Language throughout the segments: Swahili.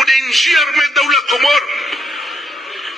arme daula komor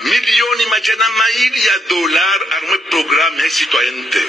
milioni majana maili ya dolar arme programme ya citoyenneté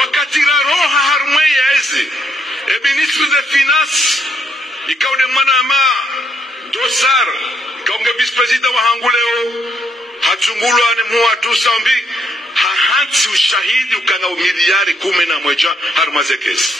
wakati raroha harmwe yaezi e ministre de finance ikaude manama dosar. Ikaunge vice president wa hanguleo hachungulwa ne muwa tu sambi hahansi ushahidi ukanga miliari kumi na mweja harmaze kesi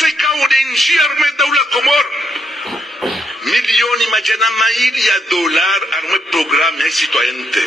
sikaude njia arme daula komor milioni majana maili ya dolar arme programme ya citoyenneté.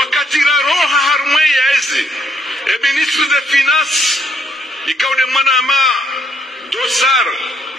Wakati roha harumwe yezi e ministre de finance ikaude manama dosar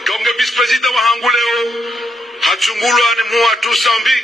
ikaunge vice president wa hanguleo hachungulwa ni muwa tu sambi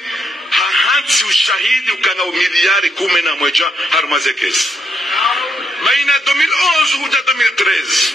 hahansi ushahidi ukanga umiliari kumi na moja harmaze kesi baina 2011 huja 2013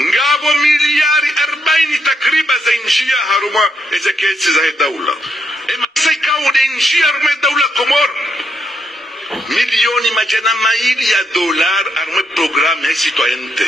ngabo miliari 40 takriban za njia haruma eze kesi za daula emasekaude njia haruma daula komor milioni majana maili ya dolar arme programme ya citoyenneté.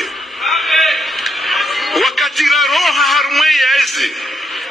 Wakati raroha harumwe yaezi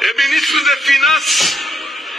e ministre de finance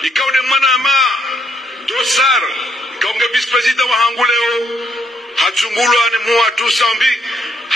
ikaude manama dosar ikaunge vice president wa hanguleo hachungulwa ne muwa tu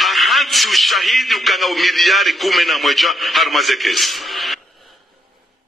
sambi hahansi ushahidi ukanga miliari kumi na moja harumaze kesi.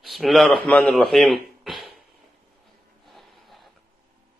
بسم الله الرحمن الرحيم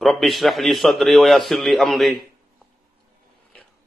رب اشرح لي صدري ويسر لي أمري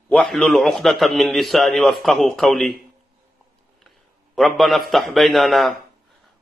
واحلل عقدة من لساني وافقه قولي ربنا افتح بيننا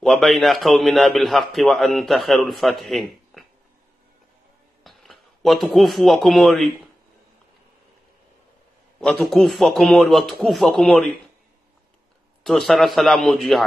وبين قومنا بالحق وأنت خير الفاتحين wa Komori, watukufu wa Komori, watukufu wa Komori, tosana salamu juu.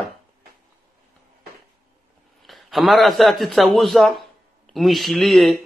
Hamara sati tawuza mwishilie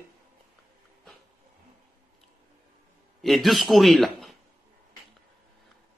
ye diskuri ila.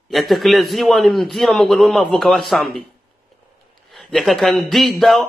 Yatekeleziwa ni mzima miongoni mwa mavuka wa sambi. Yakakandida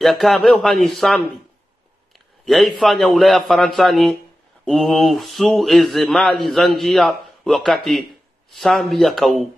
yakabeuhani sambi. Yaifanya ulaya faransani uhusu eze mali za njia wakati sambi yakau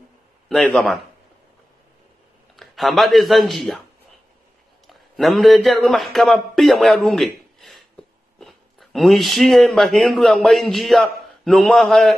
naye dhamana hambade za njia. Na mrejea kwenye mahakama pia mwayadunge mwishie mbahindu ya ngbai njia nomwaha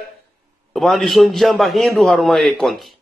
wandiso njia mbahindu haruma ya konti.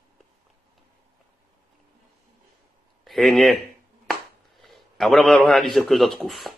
Henye. Abura bana rohana dise kweza tukufu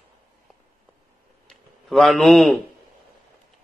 vanu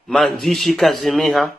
manzishi kazimiha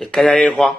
ekayayehwa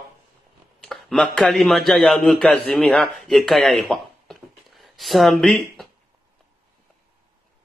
makali maja yanu ekazimiha ekayayehwa sambi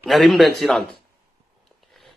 narimda nsiranti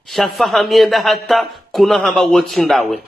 shafahamienda hata kuna hamba wotindawe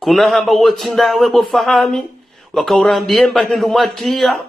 kuna hamba bo bofahami. Wakaurambie mbahindu matia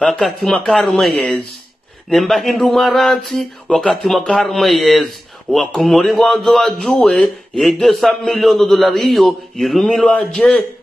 wakati mwakari yezi. Ne mbahindu mwaransi wakati mwakari mweyezi wakomori wanzo wajue ye 200 milioni dolari hiyo irumilwaje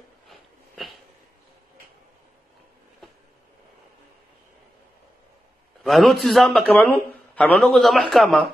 vanu tizamba kamanu harmanongo za mahakama.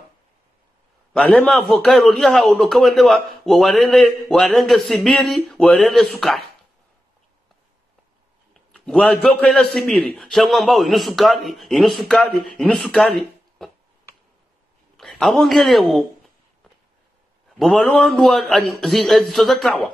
Vane maavoka irolia haondoka wende wa, wa warende warenge sibiri warende sukari. Ngwajoka ila sibiri shangwambao mbao sukari inusukari inu sukari abongelewo bobalo ezitozatawa ezisoza tawa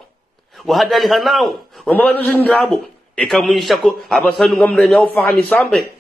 wahadali hanao wambabano zindabo ekamwishako abasanunga mrenya ufahami sambe.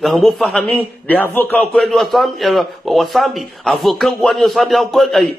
Ngahambo fahami de avoka wakweli wasambi wasambi avoka nguwaniyo sambi haukweli ai.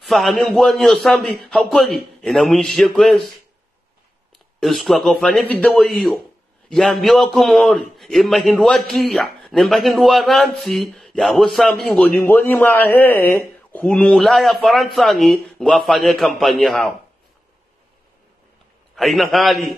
Fahami nguwaniyo sambi haukweli enamwishie kwezi. Esiku akafanya video hiyo. Yambia wakomori emahindu watia nembahindu waransi yabo sambi ngoni ngoni mwahe kunu ulaya faransani ngwafanye kampanye hao. Haina hali.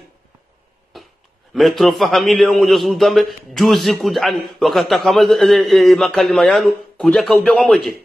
Metro fahamile yongo josu utambe juzi kujani wakatakama e, e, makalima yanu kuja kauja wamweje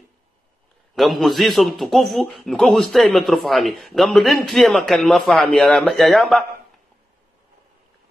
ngamhuziso mtukufu niko hustehe metro fahami ngamrudentrie makalima fahami ya yamba.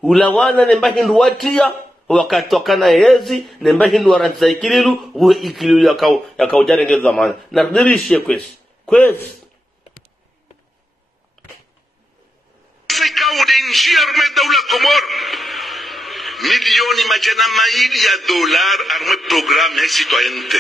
Ulawana nembahinduwatia hindu watia wakatokana yezi nemba hindu waranza ikililu ikililu yakau yakaujarenge zamana nardirishie kwesi. Kwesi. Afrika de nchi arme daula Komor. Milioni majana maili ya dolar arme programme ya citoyenneté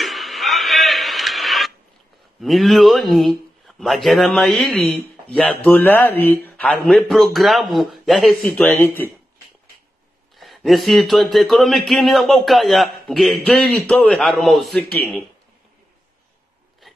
milioni majana maili ya dolari harme programu ya he citoyenneté ni citoyenneté ekonomikini amba ukaya ngeje ilitowe haruma usikini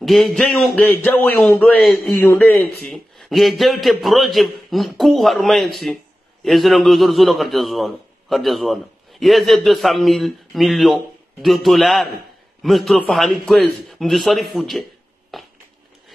ngeje ngeje uyunde iyunde nti ngeje ite project ku haruma nti yezero ngezoro zona karte zona karte zona yeze 200 mil millions de dollars metro fahami kwezi mdiswari fuje.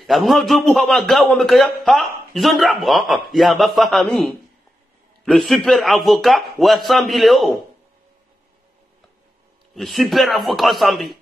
Yamwa jobu hawagawa mekaya ha izo ndrabo ya ah yamba fahami le super avocat wa Léo? Le super avocat wa Sambi.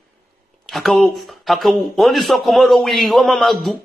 Hakau hakau oni so komoro Mamadou. wa mamadu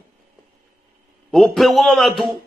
ope wa mamadu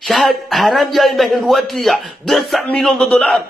shahad haram ya imba hindu ya 200 millions de dollars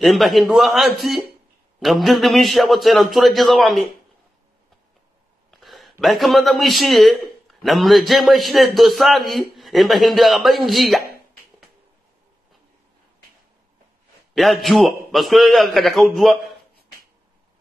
imba hindu hanti ngamdirdi mishi abo tena ntura jeza wami bakamanda mwishiye na mreje mwishile dosari imba hindu ya yajua parce que yakaja kaujua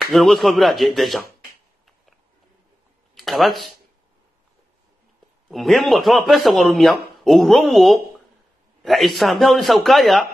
viongozi kama viraje deja kabati. Muhimu watoma pesa warumia urobo ya isambia uni saukaya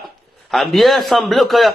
ambia asambile kaya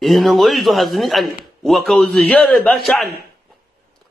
inongo hizo hazini ani wakauzijere bashani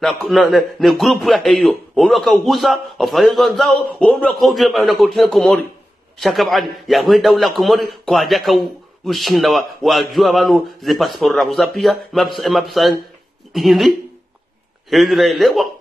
na, na, na, na grupu ya hiyo. Wao wakauguza wafanyizo wenzao wao wakaujua baina kautine komori shaka ya yawe daula komori kwa u- ushinda wa wajua vanu ze passport rakuza pia mapisa mapisa hindi. Hili raelewa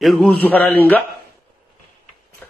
yehuzu haralinga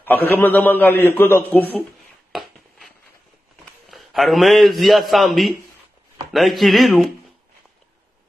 akakamanza mangali kweza tukufu harmezi ya sambi na ikililu.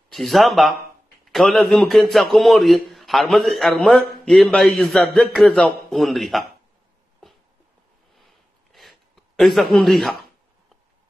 Tizamba kawla zimu kensa komori harma harma yemba yizadekre za hundriha eza hundriha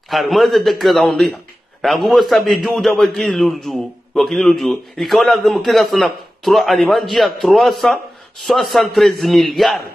harma ze dekreza hundriha rangubo sabi juja wakililu juu wakililu juu ikawla zimu kensa sana trois anivanjia 373 milliards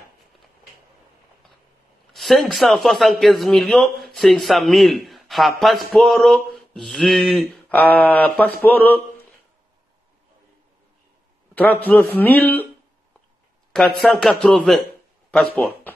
575 millions 500 mille ha passeport zu ha passeport 39 480 passeport Ah,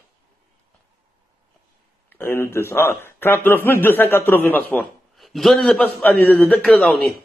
39 280 passeport zoni ze pas ani ze dekre za oni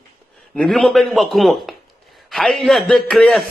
nilimo beni bwa kumo haina dekre ya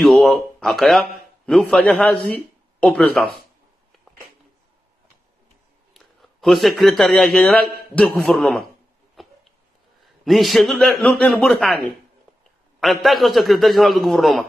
yo akaya au présidence au secrétariat général de gouvernement ni chez Nurdin Burhani en tant que secrétaire général de gouvernement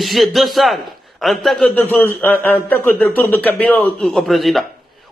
chez Dossar en tant que directeur, en, tant que directeur de cabinet au, président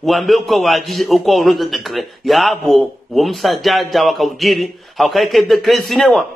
wambe uko wajize uko unoza decret yabo womsajaja wakaujiri hawakaike decret sinewa.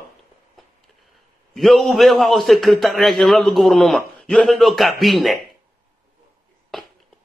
Yo ubewa au secrétariat général de gouvernement yo hendo cabinet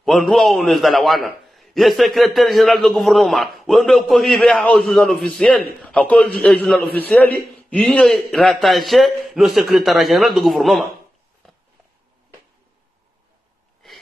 wandua unaweza lawana ye secrétaire général de gouvernement wendo ko journal officiel. Hako eh, journal officiel. Yiyo rattaché no secrétaire général de gouvernement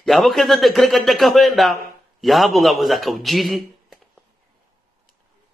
yabo keza dekre kaja kawenda. Yabo ngabo za kaujiri.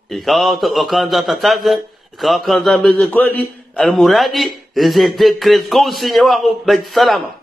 Ikawa wakaanza tataze ikawa wakanza mbeze kweli almuradi ze dekre ko usinye wako bait salama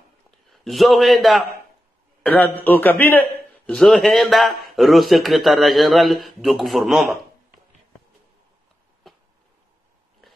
zohenda o kabine zohenda ro secrétaire général de gouvernement.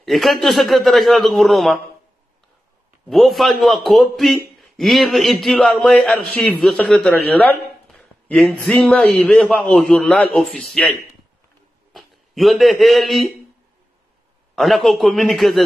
Ikati secrétaire général do gouvernement bofanywa kopi yive itilo almay archive yo secrétaire général yenzima yivehwa au journal officiel yonde heli anako communique ze,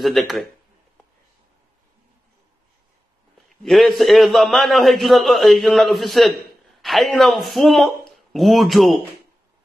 ze decret. Yes e dhamana he journal, journal officiel haina mfumo ngujo.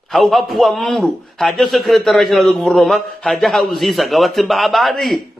Hauhapua mndu. Haja secretary general de gouvernement haja hauzisa gawatimba habari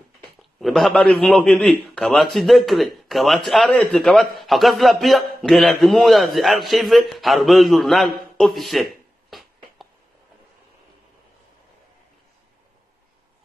weba habari vumla uhindi kabati dekre kabati arete kabati hakazila pia ngeladimu ya zi archive harbe journal officiel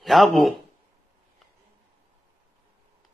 yabu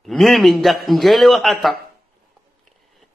mimi ndak njele wa hata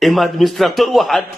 emaadministrateur wa hatu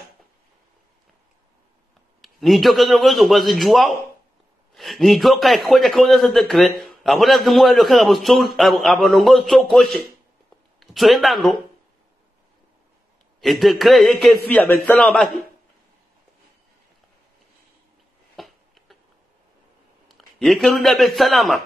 nijoka njokwezo mwazi juwao nijoka ekikoja kaoneza dekre abona zimuwalio kanga abanongozi tsokoshe tsoendando edekre yekefi abetsalama bahi. Yekeruda betsalama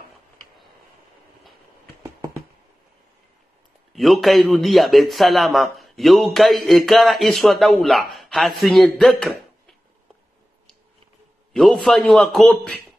yokairudia betsalama yokai ekara iswa daula. Hasinye dekre. Youfanyiwa kopi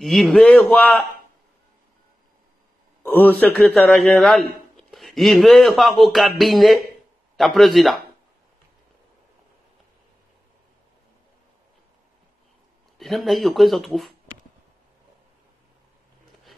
yivehwa au secrétaire général yivehwa au cabinet ya président. Ni namna hiyo kweza utukufu.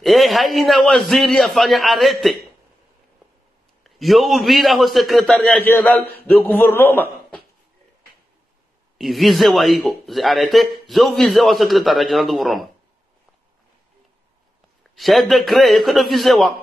E haina waziri afanya arete. Youvira au secrétariat général de gouvernement. Ivizewa hiyo zi arete zouvizewa secrétariat général de gouvernement sha dekre yekodo vizewa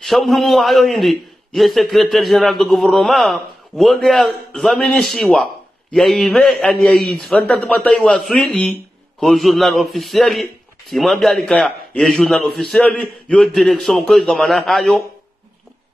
sha muhimu hayo hindi ye secrétaire général de gouvernement wonde ya zaminishiwa yaive ani yaifantatibata swili ko journal officiel simwambia alikaya ye journal officiel yo direction ko zamana hayo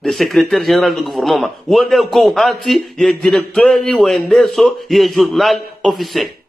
de secrétaire général de gouvernement wonde ko hati ye directeur wendeso ye journal officiel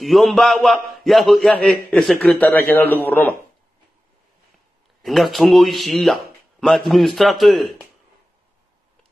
yombawa yaho yahe ye secrétaire général de gouvernement ngar tsungo ishiya ma administrateur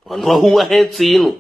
wanwa huwa hetsi inu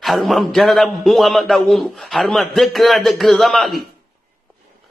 harma mjarada muha madawunu harma dekre na dekre za mali.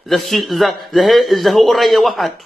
Za su- za za he- za horanye wahatu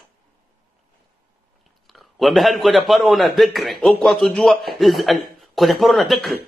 kwambe hali kwa japaro na dekre au kwa tujua is- ani- kwa japaro na dekre.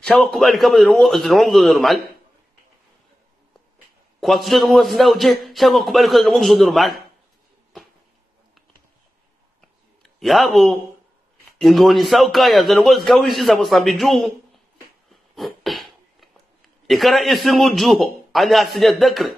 Shawa kubali kama zinawo zinawo normal kwa tujua zinawo zinawo je shawa kubali kama zinawo normal. Yabo ingoni saukaya zinawo zikawishi za mosambi juu ikara isingu juho ani asinye dekre.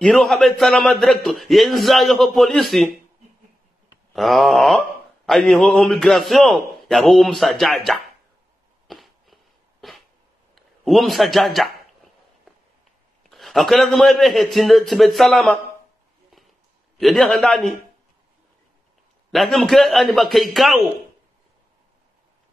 Iro habe tsanama directo yenza yoho polisi. Ah ani ho, ho migration yabo umsajaja umsajaja akala lazima he tibet salama yadi handani. Lazim ke ani bakaikao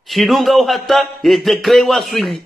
shidunga hata ye dekre wa swili.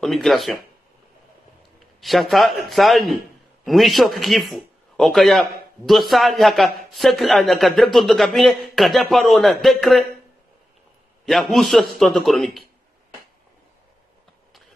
Wa migration. Shata tsani mwisho kikifu. Okaya dosari haka sekre aka director de cabinet kaja parona dekre. Ya husu assistant économique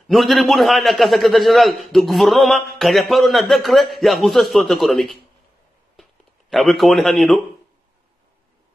nurdiri bun hana ka secrétaire général de gouvernement kaja paro na dekre ya husu assistant économique ya be kawoni hanido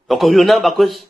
oko yona bakwes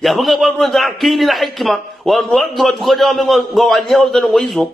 ya bunga bwandu za akili na hikma wandu wandu watukoja wamengo ngawanyao zano ngoizo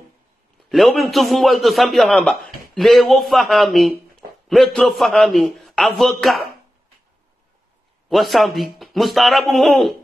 leo bintufumbwa izo sambia hamba. Leo fahami metro fahami avoka wasambi mustaarabu mu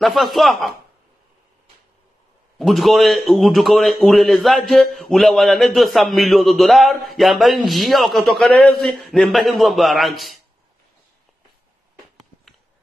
na gujukore urelezaje? Ula wanane 200 millions de dollars yambaye njia wakatoka nezi nembaye ndwa aranchi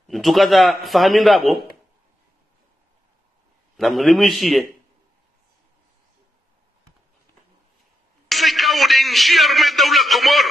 ntukaza fahami ndabo na mlimwishie Afrika udenjia arme daula Komor.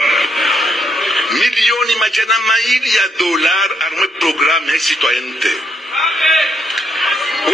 Milioni majana maili ya dolar arme programme ya citoyenneté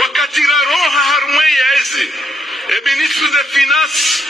wakati roha harumwei yaeze e ministre de finance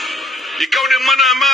ikaude manama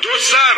dosar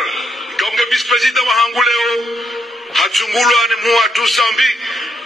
ikaunge vice president wa hanguleo hachungulwa ni sambi.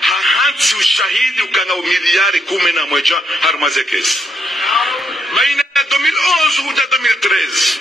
Hahansi ushahidi ukanga miliari kumi na moja harma zekesi baina ya 2011 huja 2013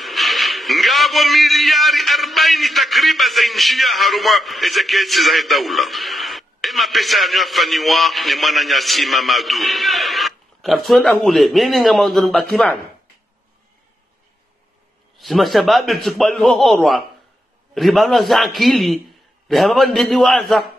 ngabo miliari 40 takriba za njia haruma eze kesi za daula ema pesa yanyofanyiwa ni mwana nyasima madu. Kartwenda hule mimi ngamaundoni bakimana simashababi tsikubali hohorwa ribalwa za akili rihama bandediwaza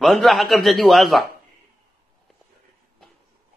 bandu rahakarjadiwaza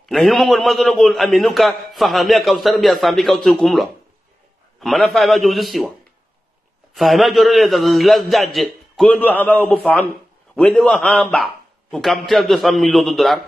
na hino mongoni mazonogol aminuka fahamia kausarbia sambi kautsikumlwa mana fahima jozisiwa fahima joreleza zila jaje kondo hamba wa fahami wede wa capter 200 millions de dollars.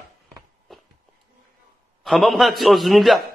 Hamba hati 11 milliards.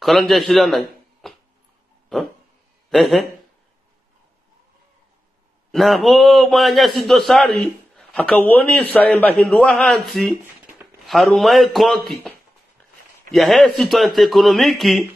Kalanja shiria nai Huh? ehe nabo mwanyasi dosari hakawonisa emba hindua hansi harumaye konti. Ya hesi toente économique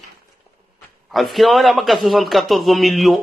afikina wala maka 74 millions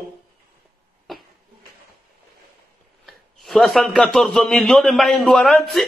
74 millions de mahindua ransi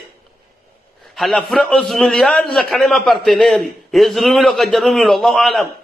halafura 11 milliards za kanema parteneri ezirumilo kajarumilo allahu alam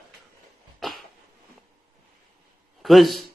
kwezi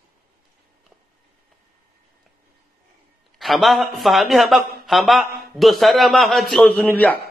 hamba fahami hamba hamba dosari hamba hanti 11 milliards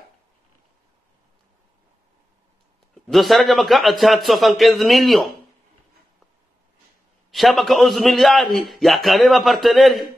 dosari jama ka hanti hanti 75 millions shamba ka 11 milliards ya kanema parteneri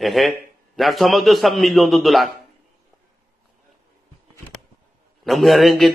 Ehe. Na tusoma dois milhões de dólares. Na mulher renge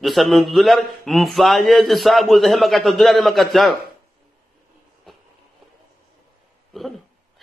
dois milhões de dólares, mfanye hesabu za hema kata dólares makatano.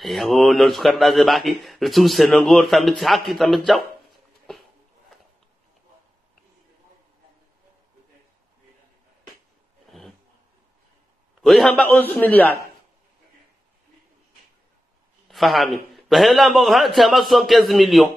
Yabo no tukarda ze bahi, tu senongor tamit haki tamit jaw. ወይ ሃምባ 11 ሚሊያር ፈሃሚ bahela mbo hanti hamba 75 millions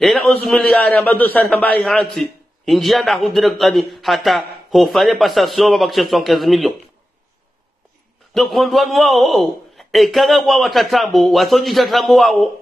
ena 11 milliards hamba do sar hamba ai hanti injia da hu direct ani hata hofanye passation baba kisha 75 millions donc ondwanu wao ekanga bwa watatambo wasoji tatambo wao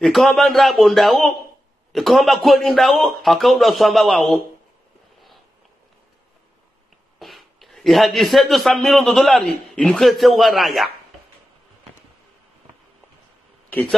ikawamba ndabo ndawo ikawamba kweli ndawo hakaunda swamba wao ihadise de 100 millions de dollars ilukete waraya kete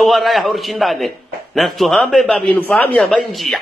waraya horchindane na tuhambe babi nufahamu yamba njia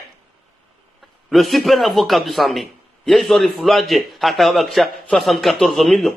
le super avocat du sambi yeiswarifulaje hata wabakisha 74 millions.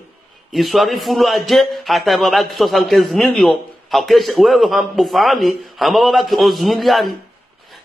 Iswarifulaje hata wabaki 75 million hakesha wewe hambufahami hamba wabaki 11 miliari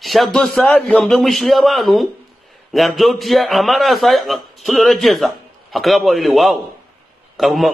shadosari ngamde mwishiria banu ngarjotia amara saya soyorejeza hakagabo ile wao.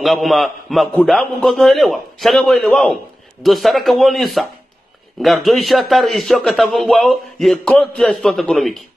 Ngabo ma- makudamu ngozoelewa shagabo ile wao dosara kawonisa ngarjoisha tari isho katavungwao ye compte ya histoire économique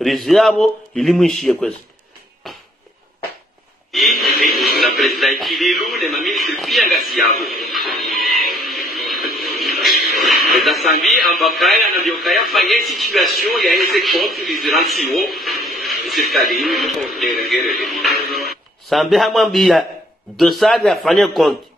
rizi yabo ilimwishie kwezi. Hivi na presida ikililu ne maminisitiri pia ngasi yabo. Edasambi ambakaya anavyokayafanya situation ya ese konti liziransiwo serikalini kogeregerere sambi hamwambia dosari afanye konti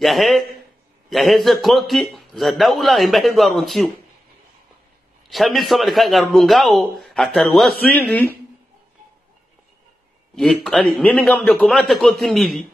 yahe yaheze konti za daula imbahindu arontiwa shamisa malika ngarudungao hatari swili Ye- ani mimi ngamjo komante konti mbili.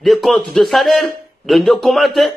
De compte de salaire de njo komante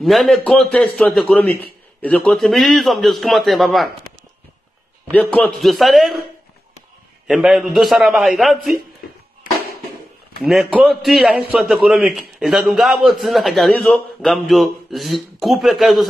nane compte histoire économique. Izo compte mbili hizo mjo komante mbabana. De compte de salaire embayendu de saraba hairanti ne konti ya histoire économique izadungabo tsina hajanizo ngamjo zi- kupe kaizo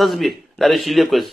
nareshilie kwezi.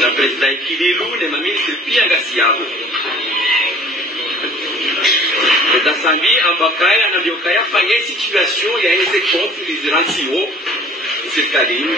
Na presida ikililu ne maminisitiri pia ambakaya situation ya serikalini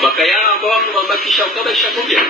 kogeregerere ambakaya ambao wako wabakisha ukabakisha combien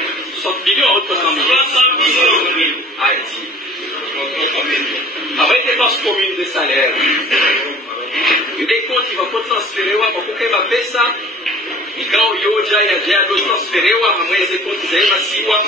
60 millions ou 300 millions Haya, si. avec dépenses communes de salaire ile konti vako transferewa vakukaiva pesa ikao yoja yaja yadotransferewa hamweze konti zaemasiwa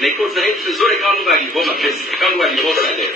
na ikonti zahe trésor ikandu ngalivo mapesa ikandu ngalivo salaire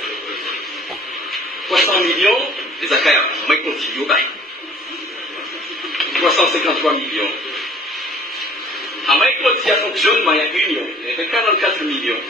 300 millions ezakaya maikonti yobai 353 millions amaikonti ya fonctionnement ya union eh, 44 millions.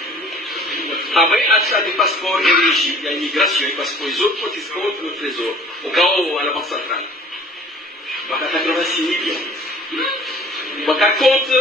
Amai achat de passeport énergie ya immigration passeport les autres comptes comptent le trésor au cas où à la banque centrale. Baka 86 millions. Baka compte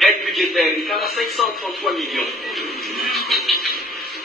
aide budgétaire ikala 533 millions.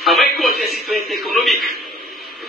Amai compte ya citoyenneté économique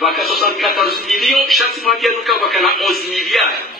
baka 74 millions. Chaque mois bien nuka baka na 11 milliards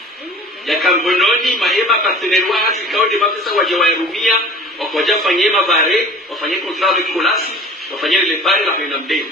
yakambononi mahema partenaire hasi hatu ikaode mapesa waje wairumia wakoja fanye mabare wafanye kontrave kolasi wafanye ile pare la kwenda mbele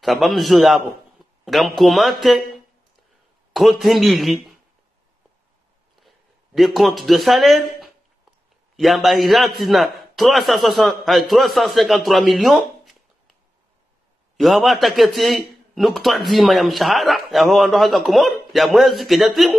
tabamzo yabo. Ngamkomate compte mbili. De compte de salaire yamba hiranti na 360 ay, 353 millions. Yo hawataketi nukta nzima ya mshahara ya wando haka komor ya mwezi kenya timu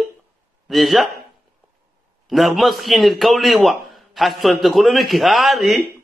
deja. Na maskini kauliwa haswant economic hari.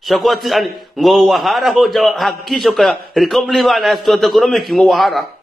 Shakwati ani ngo wahara hoja hakikisho kaya rikomliwa na haswant economic ngo wahara.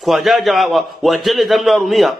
Kwa jaja wa, wajele zamna warumia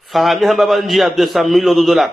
fahami hamba banji ya 200 milioni dollars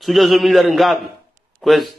sujazo milioni ngapi kwezi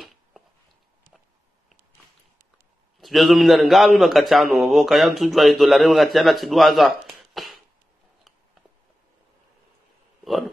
sujazo mina ngapi makachano? Maboka yantujwa idolari makachana chidwaza. Ona.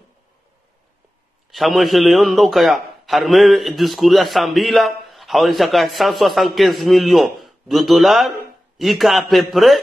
Samuel yon ndo kaya harme discours ya Sambila haonesha kaya 175 millions de dollars ika à peu près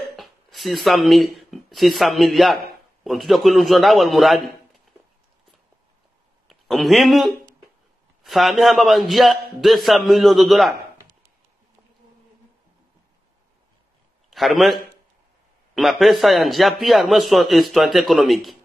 600 mi- 600 milliards. Wantuja kwenu njwanda wal muradi. Muhimu fahami hamba banjia 200 millions de dollars harme mapesa ya njia pia harme situation economique.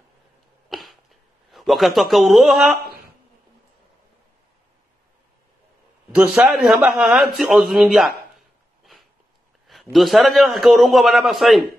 Wakatoka uroha dosari hamba hahanti 11 milliards. Dosara jawa hakaurungwa bana basaini.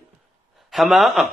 Hama a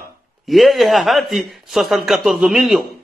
yeye hahanti 74 million.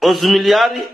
11 miliari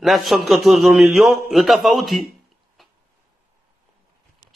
na 74 million yo tofauti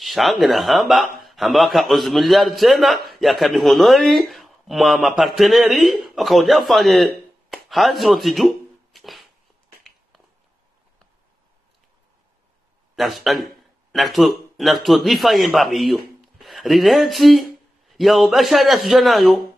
shange na hamba hamba waka 11 miliari tena yakamihonori mwa maparteneri wakaoja fanye hazi wotiju nartodifa yembabe iyo rirenti ya ubashari asuja nayo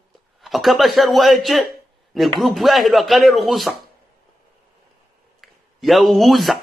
akabashari waeche ni grupu yahelo akane ruhusa. Ya uhuza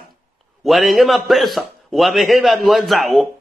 warenge mapesa wabeheba biwanzawo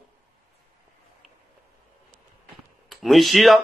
mwishia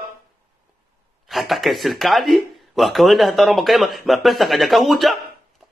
hata ka serikali wakaenda hata ramba kaima mapesa kaja kahuta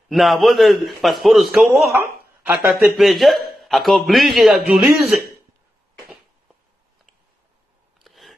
na vole pasiporo zikauroha hata TPG akaoblige yajulize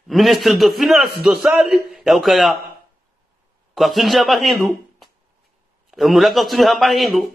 ministre de finance dosari yaukaya kwatunjia mahindu mulaka tumi mahindu.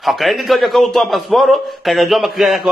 Hakaengi kaja kautoa pasiporo kajajua makika yake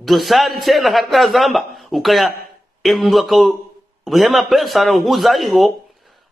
dosari tena hata zamba. Ukaya emndu akau behema pesa na huza iho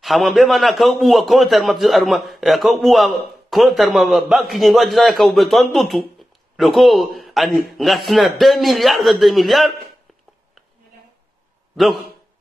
hamwambie mana akaubua konta arma akaubua konta arma banki nyingwa jina akaubetwa ndutu. Doko ani ngasina 2 milliards de 2 milliards donc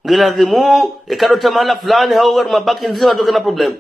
ngelazimu ikadota mahala fulani hao arma banki nzima toka na problem.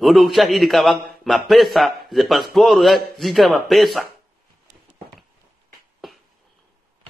Hudo ushahidi kawa mapesa ze passport ya zita mapesa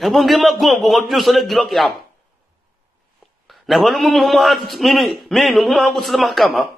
yabonge magongo ngojusole giloki hapo na wani mimi hangu mimi mimi mumu hangu sila mahakama.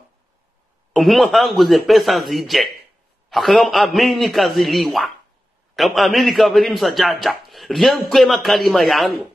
Mumu hangu ze pesa zije. Hakanga amini kaziliwa. Kam amini kaveri msajaja rien kwema kalima yanu.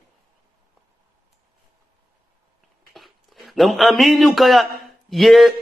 Nam amini ukaya ye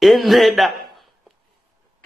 endeda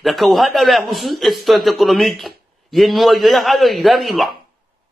da kauhada la husu estant economique ye nuoyo ya hayo irarilwa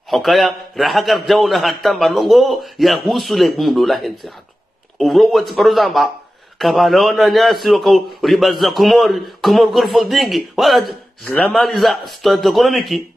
hokaya rahakar jawna hatta manungo ya husule bundo la hensi hatu. Urowo tsiparo zamba kabalona nyasi waka riba za kumori kumor gurful dingi wala zlamali za stant economic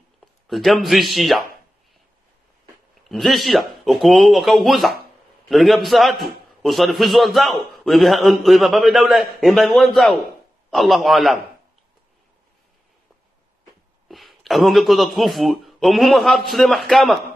jamzishia mzishia uko wakauhuza nalinga pesa hatu usarifuzi wanzao webababe daula embavi wanzao. Allahu alam abonge koza tukufu omuhimu hatusile mahakama.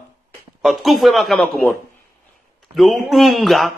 Watukufu ya mahakama kumora do udunga.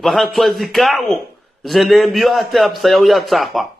Vahatswazikawo zenembio hata apisa yao yatsafa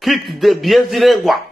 kiti de bie zirengwa.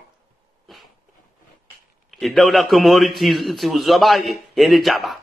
Idawla komori tihuziwa bahi yende jaba.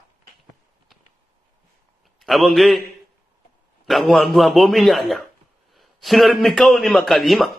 Abonge gabwandu ambo minyanya. Singari mikao ni makalima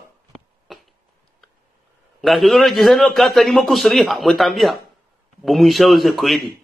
ngashozoro jiseno kata nimo mwetambia bumwisha weze kweli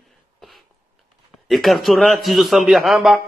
ikartura tizo sambia hamba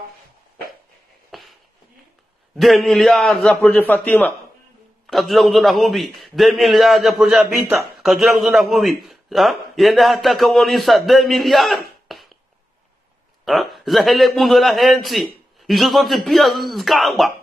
de milliards za projet fatima. Kajula nguzonda hubi. De milliards ya projet Abita. Kajula nguzonda hubi. Ha? yende hata kawonisa de milliards. Ha? za hele bundo la hensi. Hizo zote pia zikangwa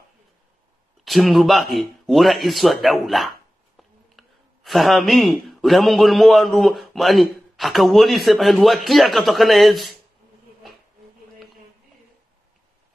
chimrubahi uraisi wa daula fahami ula mungoni mwandu mani hakawonise pahendu watia akatokana hensi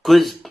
kwezi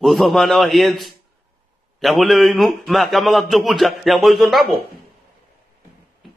udhamana wa hienzi yabolewe inu mahakama ngatutokuja yambo izo ndabo.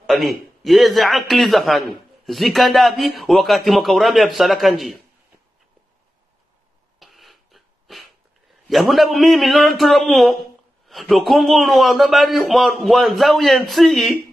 Ani yeze akli za hani zikandavi wakati mwakaurami yapisalaka njia yabundabu mimi nonaturamuo tokungunu wanabari wanzau yensi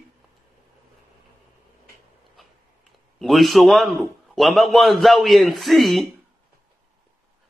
ngoisho wandu wamba wanzau yensi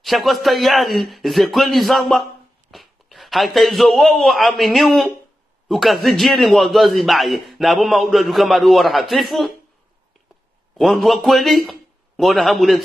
shakosi tayari zekweli zamba hata izo wowo aminiu ukazijiri ngwanzwa zibaye. Nabo maudu adukamari mari warahatifu. Wandu wakweli ngona hamune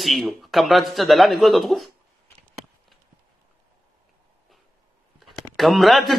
kamrati tadalani kweza tukufu kamrati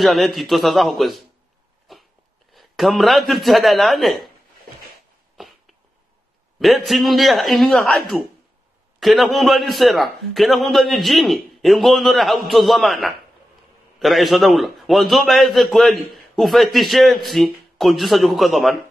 jane ti to tosa zaho kwezi kamrati chadalane be ndiye inuya hatu kena hundwa ni sera kena hundwa ni jini ingondora hauto zamana rais wa daula wanzo baeze kweli ufetishensi konjusa joko kwa zamana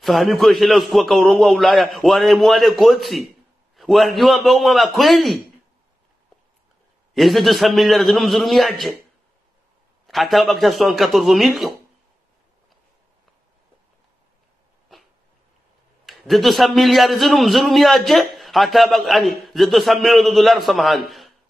fahami ko shela usikuwa ka urongo wa ulaya wanaemwale koti wajua ambao mwa kweli yeze de sa miliard zinu mzurumiaje hata bakita 14 millions de 200 milliards zinu mzulumiaje hata ba- yani de 200 millions de dollars samahani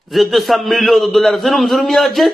de 200 millions de dollars zinu mzulumiaje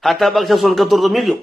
hata bakisha 14 millions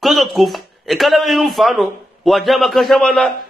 kwezo tukufu ekala weyu mfano wajama kasha wana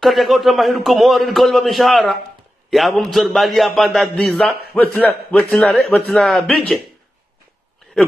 katika lebih syara. kolba mishahara. Yabo mtarbali apanda diza wetina wetina re- wetina kerja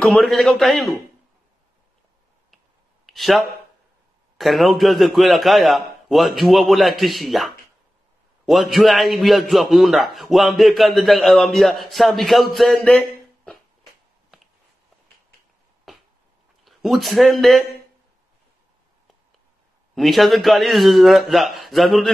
kau katika utahindu sha karina ujuaze kwela kaya wajua wala tishia. Wajua aibu ya jua hunda waambie kanda waambia sambika utende utende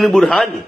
Burhani.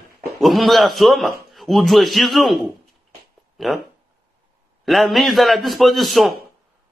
La mise à la disposition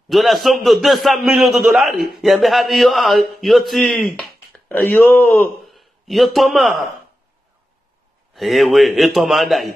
de la somme de 200 millions de dollars yambe hari yo ah, yo ti yo yo toma ewe e toma ndai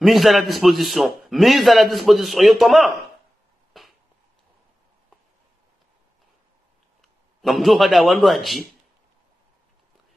mise à la disposition mise à la disposition yo toma namjo hada wandu aji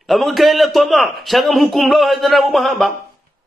amaka ile toma shanga mhukum lo hadana bu mahamba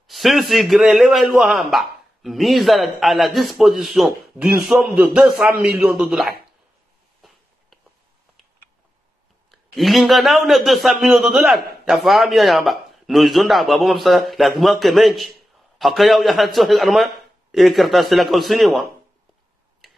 sisi grelewa ilwa hamba mise à la, disposition d'une somme de 200 millions de dollars. Ilinganao na 200 millions de dollars. Yafahamu ya yamba. Nozonda abu abu mabsa lazima kemenchi hakaya ya hansi arma e kartasi la kausiniwa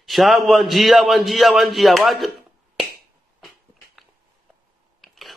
shabu wanjia wanjia wanjia waje.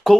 Kwa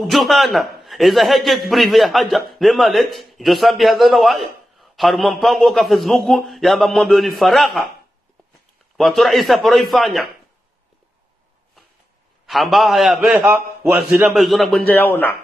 eza hejet brive ya haja? Ne malet jo sambi hazana waya. Haruma mpango ka facebook yamba mwambe ni faragha watu raisa paro ifanya. Hamba haya beha wazira mba zona gwenja yaona.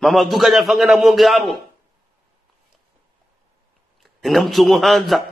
Mama duka nyafanga na mwonge hapo nga mtungu hanza.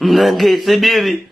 Mnange sibiri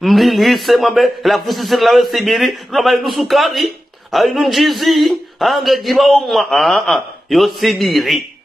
mlilise mwambe lafu sisi lawe sibiri rama inusukari sukari ainu njizi ange jiba omwa a a yo sibiri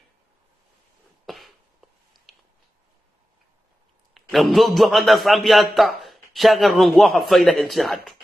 na mzo ujua handa sambi hata shaka rungwa hafaida hensi hatu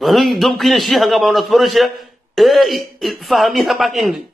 Nani dom kine shi hanga ma unas poroshe e fahami hamba hindi.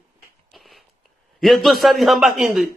Ye do sari hamba hindi.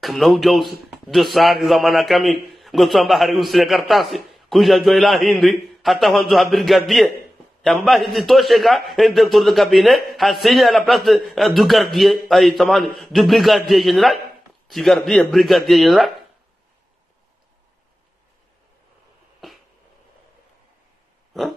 Kamna ujaus do sari zamana kami ngotu amba hari usile kartasi kuja jo ila hindi hata wanzo ha brigadier. Yamba hizi tosheka un directeur de cabinet ha signé à la place de, euh, du gardier ay tamani du brigadier général chigardia brigadier general. Ha?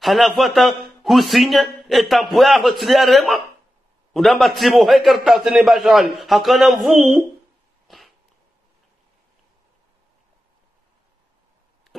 halafu hata husinya etampo yaho tsiliarema udamba tsibo hai kartasi ni bashari. Hakana mvuu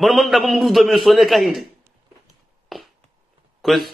man man dama mruus domin sone ka hindi kwezi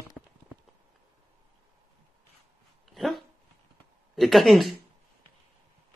ya? Ka hindi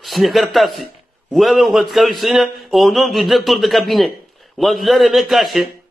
sine karatasi wewe uhotikawi sine onyonju director de cabinet wanjujare mekashe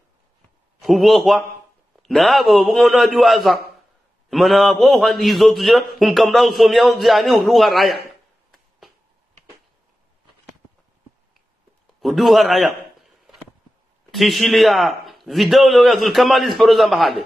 hubohwa na abo bongona diwaza mana abo handi hizo tujira unkamda usomia unzi ani ah, ruha raya. Ruha raya. Tishilia video leo ya Zulkamali Sparozamba hale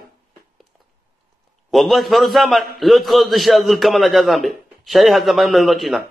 wallahi Sparozamba leo tukozisha Zulkamali jazambe. Shayi hazamba mna ndo china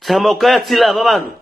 samokaya tila babanu.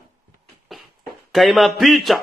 Kaima picha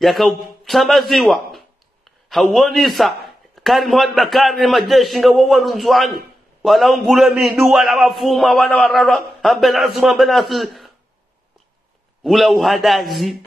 yakausambaziwa hauonisa kari muhammad bakari ni majeshi nga wowa runzwani wala ungulwe mindu wala wafuma wala wararwa ambulansi ambulansi ula uhadazi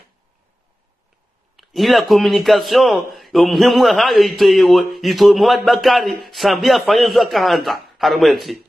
ila communication yomuhimu hayo itoyewe itoye muhammad bakari sambi fanyezo akahanda harumenti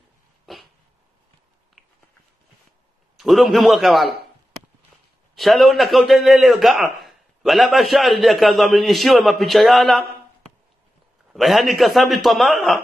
ulo muhimu akawala shale una nakaujanelewe gaa wala bashari ndiye akadhaminishiwe mapicha yala. Bayani kasambi tamaa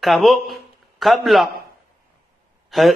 kabo kabla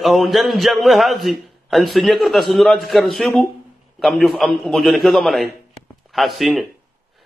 aonjani njarumwe hazi ansinyeka tasinuraji karisibu ngojonekeza manai hasinye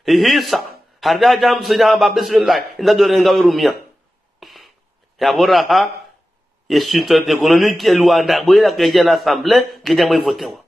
hihisa harda jam sinya hamba bismillah. Inda dore ngawe rumia. Yabora ha? Yesinto economique eluanda boyela keja na assemblée keja mwe votewa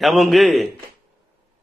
yabonge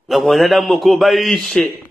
nga mwanadamu ko baishe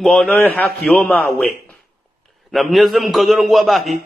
ngono haki yo mawe na mnyezi mkodoro ngwa bahi.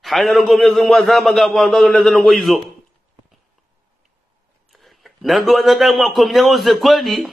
Hana ngo mnyezi ngwa zamba nga bwando neze ngo hizo na ndo wanadamu akomnyaoze kweli.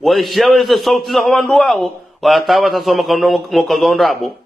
Waishaweze sauti za wandu wao watawa tasoma kando ngokozondrabo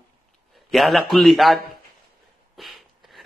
yala kulli had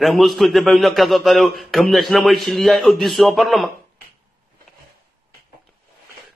na musko de bayna kaza tale kamna shina mwishilia audition au parlement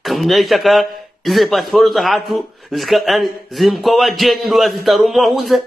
kamnaisha ka ize pasiporo za hatu zika yani zimkwa wajeni ndo azitarumwa huze.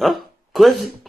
Ha? Kwezi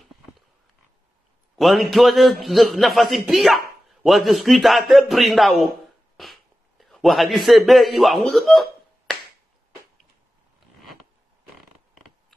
wanikiwa nafasi pia wazisikuita hata prindao wahadise bei wahuze mo.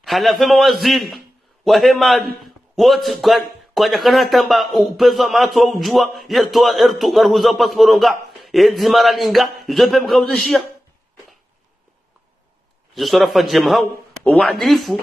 Halafe mawaziri wahemadi wote kwa kwaja kana tamba upezo wa matu au jua yertoa ertu ngarhuza pasiporo nga enzi mara linga izope mkauzishia. Zisora fanjem hau uadilifu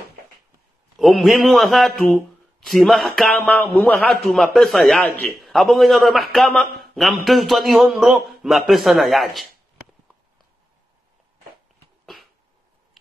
umuhimu wa hatu si mahakama mwimwa hatu mapesa yaje. Abonge nyaro mahakama ngamtoitwa ni hondo mapesa na yaje.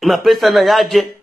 Mapesa na yaje.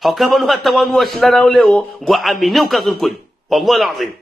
Hakabanu hata wanu washindana leo ngwa amini ukazuri kweli. Wallahi alazim.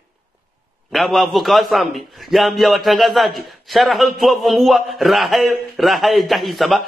Ngabo avuka wasambi yaambia watangazaji sharaha tuwavumbua rahae rahae jahi saba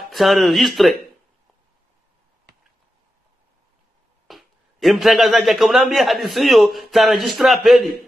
imtangazaji akamwambia hadithi hiyo tarajistra peli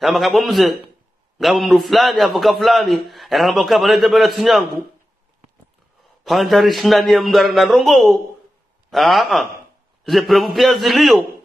kama kabomze ngabo mru fulani avoka fulani anaomba balete bela tinyangu pandari shinani mdara na rongo a a ze prevu pia zilio.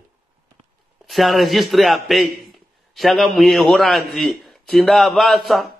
Siaregistre apei shanga muye horanzi. Tindavasa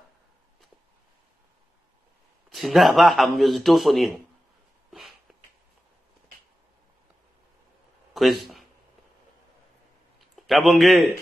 tindavaha mnyozitosoniho kwezi kabonge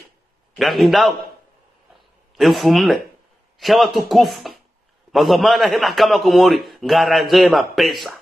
mne shawa shawatukufu madhamana he mahakama kumori, ngaranzoe mapesa.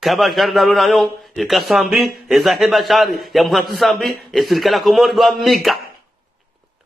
Kaba kabashari nalo nayo ekasambi heba shari, ya muhati sambi esirikala komori dwa mika.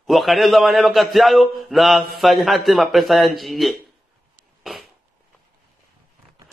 Wakaneza maneno kati yayo na fanyate mapesa ya njiye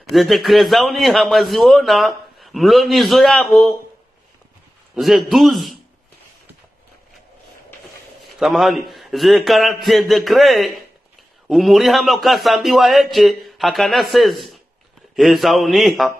hamaziona hamwaziona mlonizo yavo ze 12 samahani. Ze 41 dekre umuri hamba ukasambiwa eche hakana sezi. Ezauniha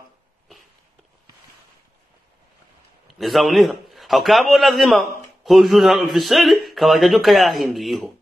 ezauniha hakabo lazima hojuna officiel kawajajuka ya hindu yiho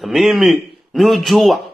na mimi miujua.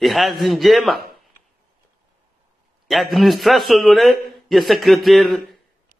Ihazi njema ya administration yone ya secrétaire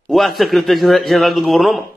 wa secrétaire général du gouvernement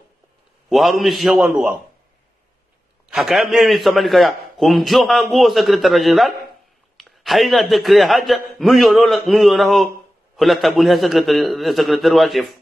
waharumishiha wandu wao hakaya mimi tsamani kaya kumjo hangu wa secrétaire général haina dekre haja miyono miyonaho hola tabuni ha secrétaire secrétaire wa chef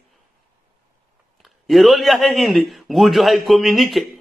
yeroli ya hindi ngujo hai communique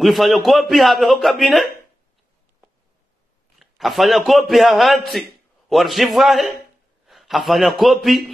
nguifanya kopi habeho kabine hafanya kopi hahanti warshifu hahe hafanya kopi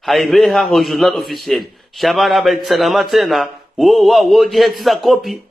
haibeha ho journal officiel. Shabara baitsanama tena wo wa wo jihetiza kopi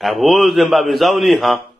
aboze mbabe zauniha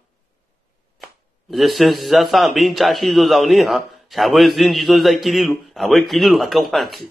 zesesi za sambi nchashizo zauniha shabo ezinjizo za kililu abo kililu hakawanti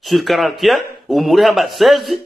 sur 41 umuri hamba 16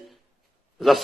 za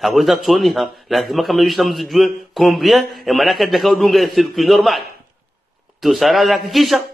sambi abo za lazima kama yishna mzijue combien e manaka jaka udunga circuit normal. Tu sara za hakikisha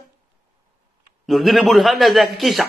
nurdini burhana za hakikisha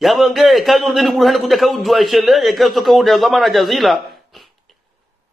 yabonge kazi nurdini burhana kuja kaujua shele kaso kauda zamana jazila.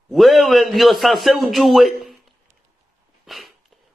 Wewe ndio sanse ujue.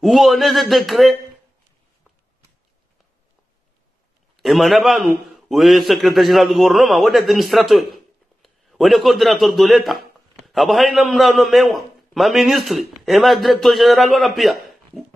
Uoneze dekre. Emana banu we secrétaire général du gouvernement wode administrateur wode coordinateur de l'état abo haina mrano mewa ma ministre e ma directeur général wana pia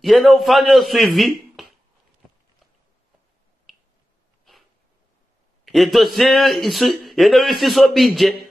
yena ufanye suivi. Ye dossier isu yena wisiso bije.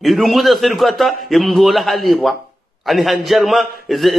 Idunguza sirikata yemndola halirwa ani hanjarma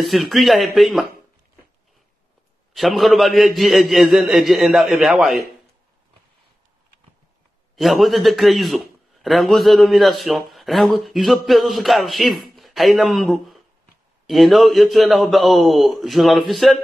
circuit ya shamkano bani eji eji ezen eji enda ebe hawaye ya wote dekre hizo rango za nomination. Rango hizo pezo suka archive. Haina mdu yendo yetu enda hoba o journal officiel.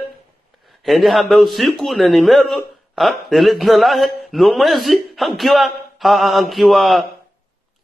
Hende hambe usiku na nimero ha? Nele dina lahe. No mwezi hankiwa ha, hankiwa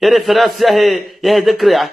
ya reference ya he ya he dekre ya.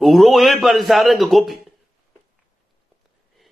Uro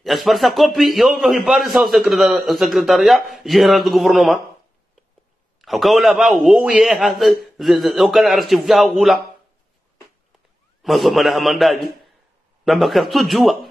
yo ipari sarenge kopi ya sparsa kopi yo no ipari sa secrétaire secrétariat général du gouvernement haukaula ba wo ye ha o kana archive ya hula mazomana hamandani na makartu jua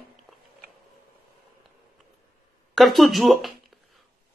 kartu jua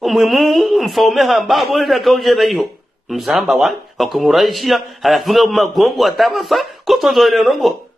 umuhimu mfaume hamba bole kauje na hiyo mzamba wa wakumuraishia hayafunga magongo atabasa kotonzo ile rongo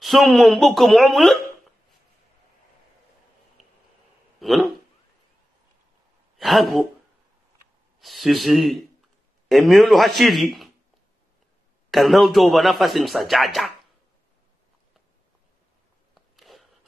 sumu mbuko muamuyun Unaona? Hapo sisi emiolo hashiri kana ujoba nafasi msajaja.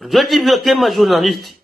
Joji vyote ma journalisti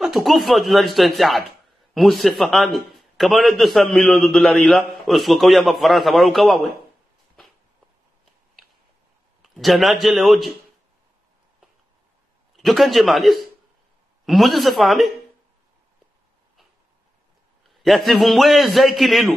watukufu ma journalisti wa nchi hatu musefahami kama na 200 millions de dollars ila usiko kauya mba Faransa mara ukawawe janaje leoji jokanje manis muzi sefahami yasivumbweza ikililu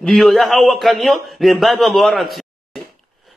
ndiyo yahawakanio ne mbadu amba waranti.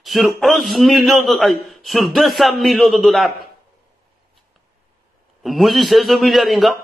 Sur 11 millions de, ay, sur 200 millions de dollars. Muzi sezo milliards inga.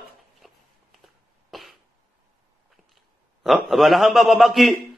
Ha abala hamba babaki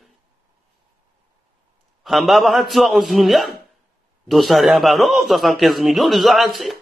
hamba ba hantiwa 11 milliards? Dosari hamba no 75 millions lizo hansi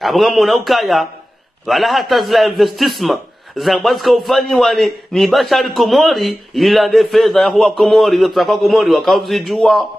abanga mona ukaya wala hata zila investissement zangwa kaufanyiwa ni, ni bashari komori ilande fedha ya huwa komori wetraka komori wakauzijua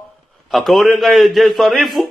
akaurenga eje swarifu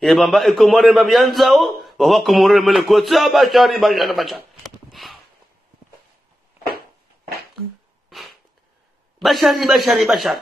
ebamba ekomori mabyanzao wahuwa komori mele kotsa bashari bashari bashari. Bashari bashari bashari.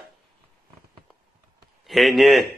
Henye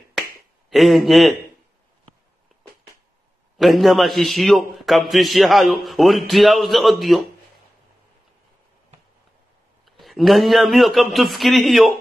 henye ganyamashishiyo kamtwishie hayo oritiauze odio nganyamiyo kamtufikiri hiyo.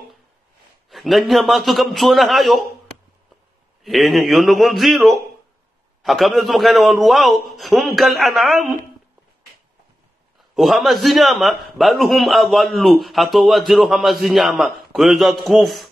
Nganyamaso kamtuona hayo. Ene yonogo nziro. Akamwambia zumkana wandu wao humka lanam uhama uhamazinyama bal hum adhallu hatowatiro hamazinyama kweza tukufu.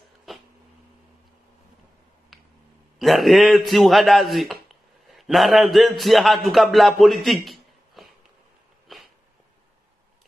Na reti uhadazi na ranzensi ya hatu kabla ya politiki.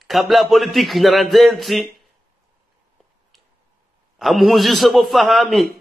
Kabla ya politiki na ranzensi amhuzise bofahami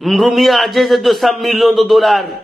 mrumia ajeze 200 milioni de dolari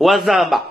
wa zamba.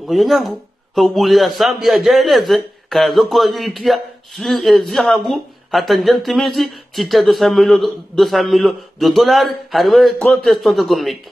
Ngoyo nyangu haubulia sambi ajeleze kazo kuajiritia si ezi hangu hata njentimizi chita 200 milioni 200 milioni de dolari harime contestant économique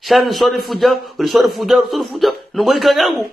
shari nsorifuja ulisorifuja ulisorifuja nungoika nyangu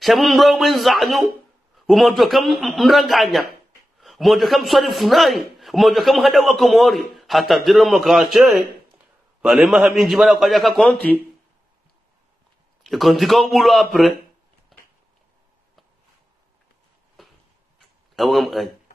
shamumro mwenzanyu umoto kam mranganya umoto kam sorifunai umoto kam hada wako mori hata dira mokache wale mahaminji bana kwaja ka konti e konti ka ubulo apre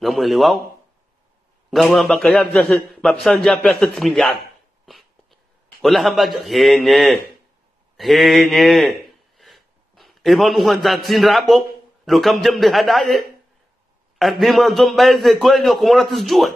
ngamwelewao ngamwamba kayari mapesanja pesa 7 milhar wala hamba henye henye ibanu hanza tinrabo lo kam jemde hadaye. Ardi manzo mbaeze kweli okomona tisjue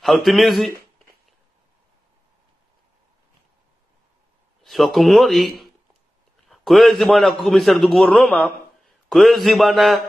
hautimizi. Siwakomori kwezi bwana komisari du guvernoma kwezi bwana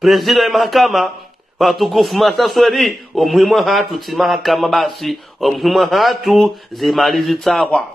presida ya mahakama watukufu masasweri omuhimu hatu timahakama basi omuhimu hatu zimali zitsahwa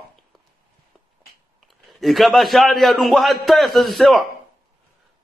ikaba shari yadungwa hata yasazisewa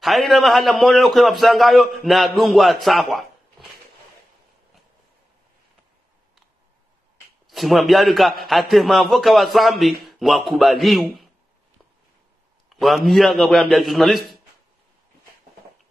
haina mahala mmoja yokuya mapisangayo na adungwa atsahwa simwambianika hatemavoka wasambi ngwakubaliu ngwamianga bwambia journalist.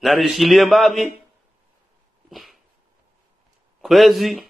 Narishilie mbabi kwezi.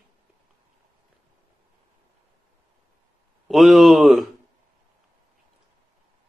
Oyo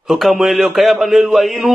hokamwele okayabanelwa inu.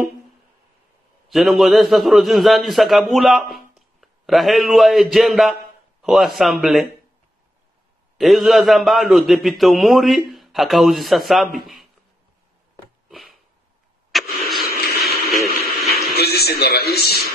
Zenongozesa soro zinzandi sakabula rahelwa ejenda ho asamble. Ezo azambalo depite umuri hakahuzisa sambi. Kwezi na rais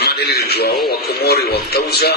Amadeli Joao wa Komori wa Tauza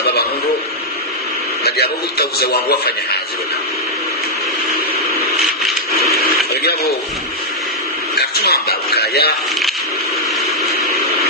hundo na dialogu Tauza wangu wafanya kazi wala Wengabo katuma kaya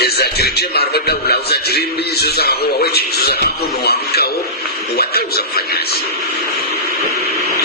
ezajirije marwada ulauza jirimbi zuza aho wawechi zuza hapo no amkao watauza mfanyazi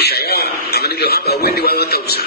shaya amadili hapa wendi wa watauza.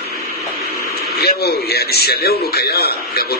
Yabo yadisia leo lukaya gabo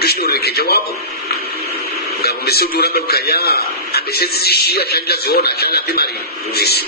dushlo reke jawabu gabo mbese ziona chanja dimari uzisi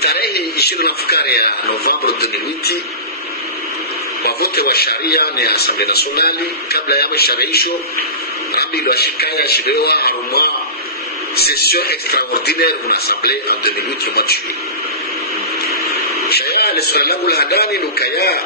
tarehe ishirini na fukare ya novembre 2008 wavote wa sharia ni assemblée nationale kabla yabo sharia hiyo rambi lwa shikaya shilewa session extraordinaire una assemblée en 2008 le shaya le langu la ndani lukaya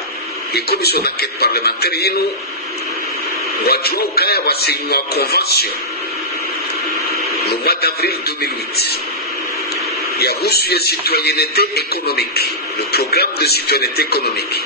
ikomisiyo d'enquête parlementaire yinu wajua ukaya wasinywa convention le mois d'avril 2008 yahusu ya citoyenneté économique le programme de citoyenneté économique.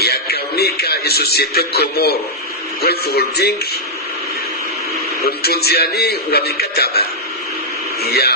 Yakaunika ya société comore golf holding umtunziani wa mikataba ya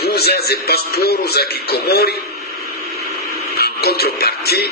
kuuza ze pasporo za kikomori en contrepartie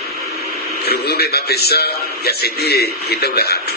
ruhumbe mapesa yasaidie idawla hatu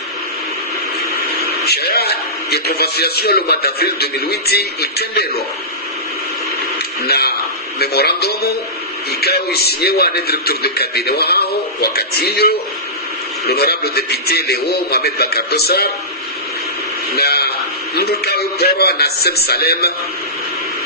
shaya ya convention le mois d'avril 2008 itendelwa na memorandumu ikawa isinyewa na directeur de cabinet wa hao wakati hiyo l'honorable député Leo Mohamed Bakar Dossar na mtu kawe porwa na Sem Salem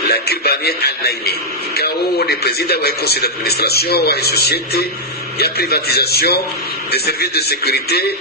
la Kirbani Al-Naini ikawa ni président wa conseil d'administration wa société ya privatisation des services de sécurité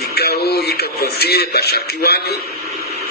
ikao ikakonfie bashakiwani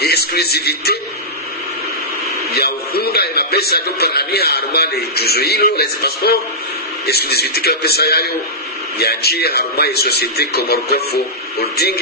exclusivité ya uhunda ya pesa yoparania harumani. Juzo hilo les passeport exclusivité kila pesa yayo ya nchi haruma ya société Comor Golf Holding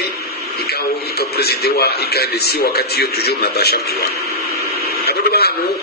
ikao iko presidewa ikaendesi wakati hiyo toujours na bashakiwani adodo banu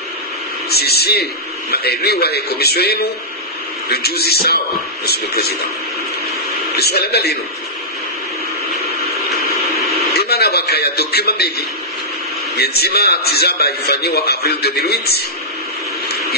sisi maeliwa ya komisio yenu lijuzi sawa monsieur le président. Liswala lino imana bakaya dokuma mbili yenzima tizamba ifanyiwa avril 2008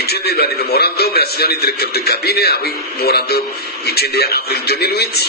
itendelwa ni memorandum ya signani directeur de cabinet awi memorandum itende ya avril 2008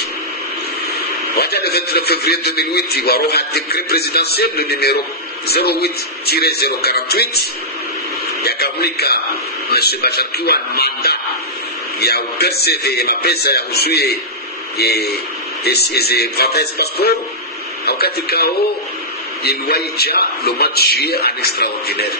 waja le 29 février 2008 waroha décret présidentiel le numéro 08-048 yakamulika monsieur bashar kiwan manda ya uperseve mapesa ya usuye ye eze vantaise passeport wakati kao iliwaija le mois de juillet en extraordinaire.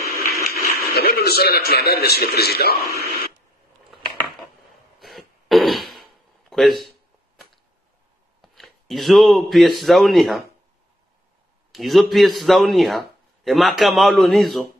Swala la tunandani monsieur le président. Kwezi? Izo ps zauniha izo ps zauniha emakama alonizo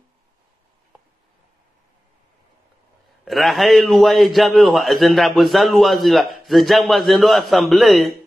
rahailuwa ejabewa zendabwe zaluwa zila zejangwa zendo asamble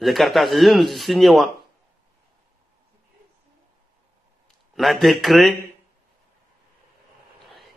zekartasi zenu zisinyewa na dekre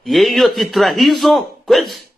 yeyo titra hizo kwezi?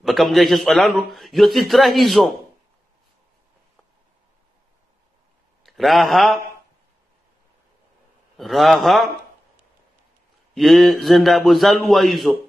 Bakamjaisha swalandu yo titra hizo. Raha. Raha. Ye zendabo zaluwa hizo.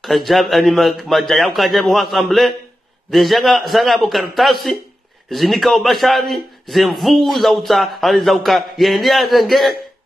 Kajab ani majaya kajab ho assemble deja sanga kartasi zinika ubashari zemvuu za uta za uka yaendea renge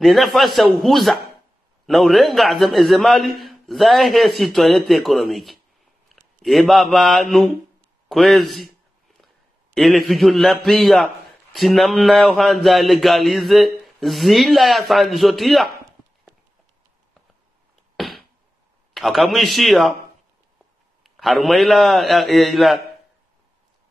ni nafasi ya uhuza na urenga azem ezemali zahe citoyenneté ekonomiki. Eba banu kwezi ile fijula pia tinamna yohanza legalize zila ya sandisotia akamwishia haruma ila ya- ya- ila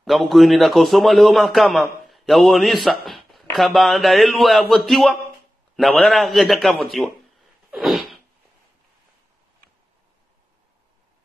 ngabukuini na kausoma leo mahakama ya uonisa kabanda elwa yavotiwa na wanara gaja kavotiwa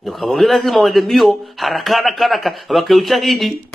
nikabonge lazima wende mbio haraka haraka haraka wake ushahidi.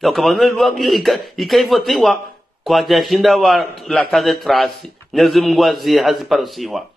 Luangio ika- ikaivotiwa kwa jashinda wa lataze trasi Mwenyezi Mungu azie haziparusiwa.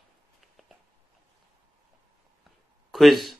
Kwezi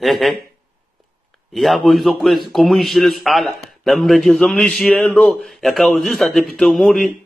ehe. Yabo hizo kwezi kumwishile swala na mrejezo mlishiendo yakauzisa tepite umuri.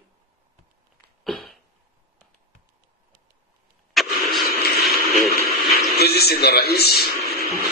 Sina rais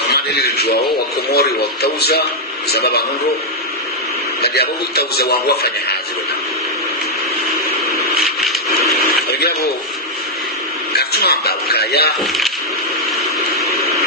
amani lilijwao wa kadi abo tauza wangu wafanya hazi wona abigabo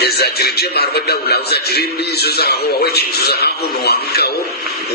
ezajirije marbada ulauza tirimbi izo zaho wawechi izo zaho no wankao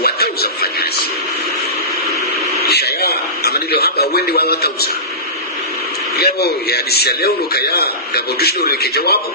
watauza mfanyazi shaya amanilo haba wendi wa watauza. Yabo yadisha leo lukaya gabo dushno rike jawabu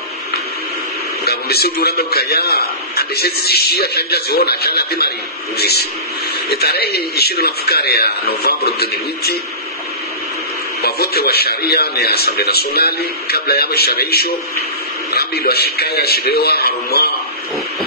gabo mbese duramba lukaya ambese zishia shanja ziona chala bimari uzisi tarehe ishirini na fukare ya novembre 2008 wavote wa sharia ni assemblée nationale kabla shirewa haruma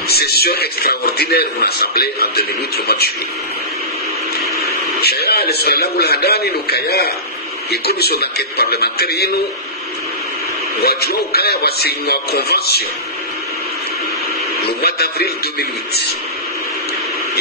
session extraordinaire una assemblée en 2008 le mois de juillet shaya le swala langu la handani lukaya et commission d'enquête parlementaire wajua ukaya wasinywa convention. Le mois d'avril 2008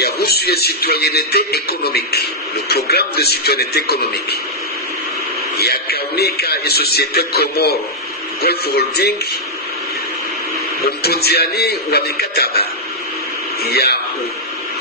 yahusu ya citoyenneté économique le programme de citoyenneté économique ya société comore golf holding umponziani wa mikataba ya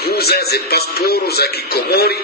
kuuza ze pasporo za kikomori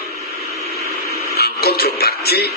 en contrepartie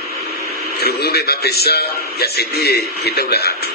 ruhunde mapesa yasaidie idaula hatu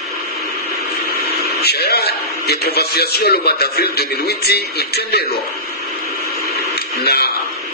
shaya ya provinciation le mois d'avril 2008 itendelwa na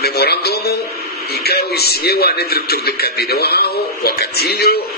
memorandumu ikawa isinyewa ne directeur de cabinet wa hao wakati hiyo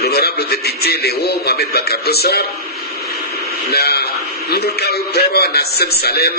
l'honorable député leo mohamed bakar dosar na mtu kawe porwa na sem salem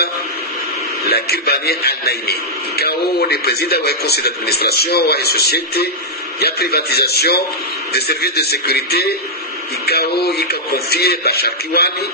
la kirbani al naimi ikawo ni président wa conseil d'administration wa société ya privatisation des services de sécurité. Ikawo ikakonfie bashar kiwani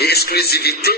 et exclusivité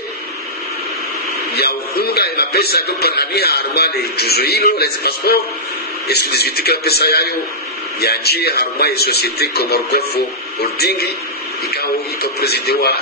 ya ina pesa yoparania harumale juzo hilo les passeport exclusivité ka pesa yayo ya haruma ya société comor golfo holding ikawa ika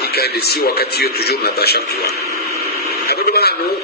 ikaelesi wakati hiyo toujours na Bashar Kiwa abodo bano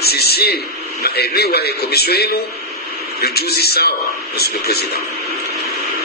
sisi maelu wa komisiyo yenu lijuzi sawa monsieur le president.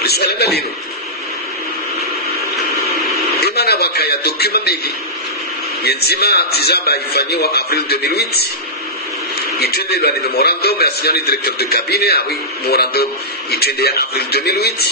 Liswala la lino. Imana bakaya document mbili yenzima tizamba ifanyiwa avril 2008 itendelwa ni memorandum ya signani directeur de cabinet awi memorandum itende avril 2008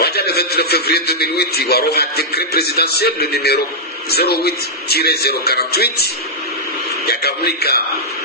Waja le 29 février 2008, Waroha décret présidentiel le numéro 08-048 yakamunika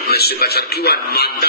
M. Bashar Kiwa manda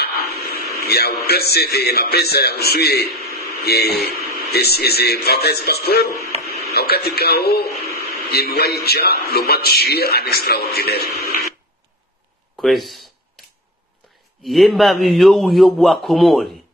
ya uperseve na pesa ya usuye eze vantaize passeport na wakati voyait déjà le mois de juillet en extraordinaire. Kwezi yembavi uyo bwa komori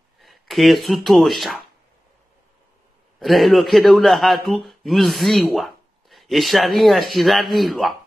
kesutosha rehelo kedaula hatu yuziwa esharia shirarilwa.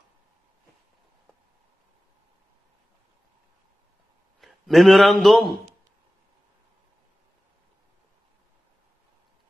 Memorandum.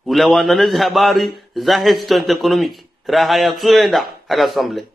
Ulawananezi habari za Heston economic raha yatsuenda à l'assemblée.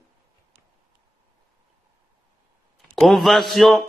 Convention.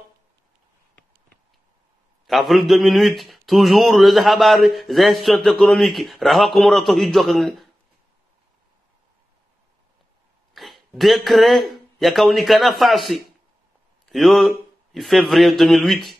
Avril 2008 toujours les habari za hestant economic raha komorato hijoka dekre yakaunika nafasi yo février 2008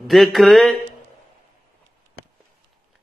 dekre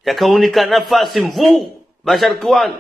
yakaunika nafasi mvuu bashar kiwani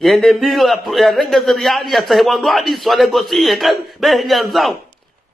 yende mbio ya, ya rengeze riali ya sahewandu hadisi wanegosie kazi behelianzao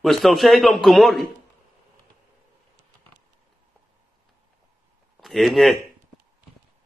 westa ushahidi wa mkomori. Enye.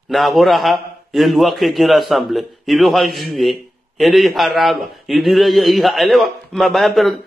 Naboraha yeluwake jira assemble ibe ha juye yende iharama. Idire iha elewa mabaya per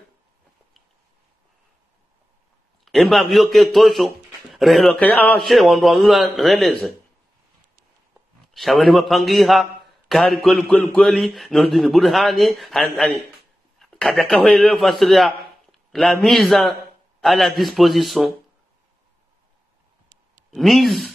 emba vyoke tosho. Relo kaya ashe wandu wanula releze shamani mapangiha kari kweli kweli kweli nurdini burhani hani kada kahwelewe fasiria la mise à la disposition. Mise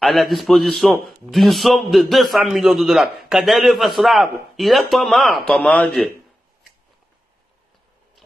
à la disposition d'une somme de 200 millions de dollars. Kada ile fasirabu ile toma tomaje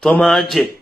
tomaje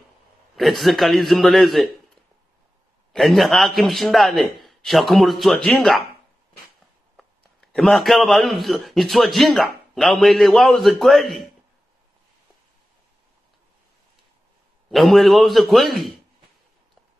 retizekalizi mndoleze. Kenya haki mshindane. Shakumuritswa jinga mahakama ni tuwa jinga ngamwele wao ze kweli. Ngamwele wao ze kweli.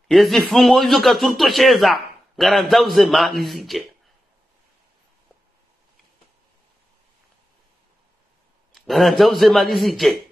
Yezifungo hizo katurtosheza ngaranzau uze mali zije ngaranzau ze mali zije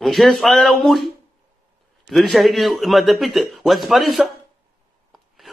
mshere swala la umuri. Lilishahidi madepite waziparisa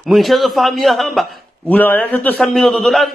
mwishezo fahamia hamba unawanyasha dosa milioni za dolari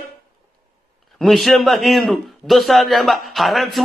mwishemba hindu dosari hamba haransi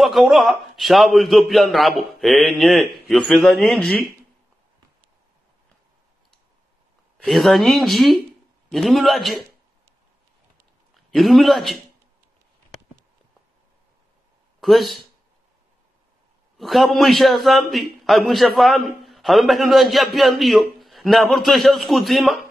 shabo ethiopia ndabo enye yo fedha nyinji. Fedha nyinji irimilwaje irimilwaje kwezi? Kabo mwisha zambi hai mwisha fahami hamemba hindu anjia pia ndiyo. Na tuesha siku zima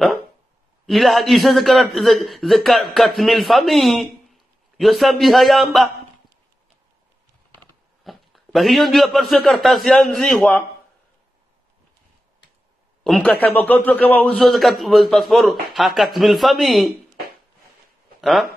Ha? ila hadisa za karat- za- za ka- katmil famii yosambi hayamba. Bahiyo ndio parse kartasi yanzihwa umkataba kautoka wauziwa za kat- passport hakatmil famii ha?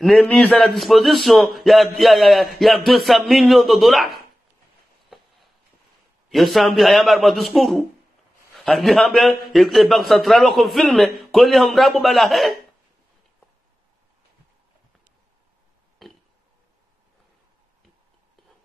ne mise à la disposition ya, ya, ya, ya, ya 200 millions de dollars. Yosambi hayamba armadiscours hadi hambe e banque centrale ko filme koli hamrabu bala he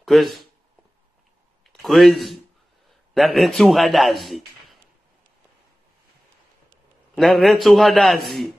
coisa coisa na rente o radazi na rente o radazi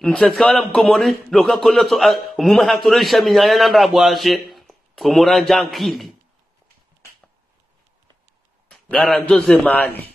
msatika wala mkomori doka koleto mumahatoreshaminyanya nandrabwashe komoranjankili ngarandoze mali.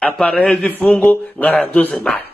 Aparehe zifungo ngarandoze mali.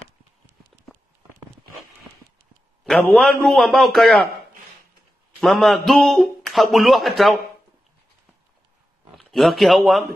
Ngabo wandu ambao kaya mamadu habulwa hata yoaki hawambe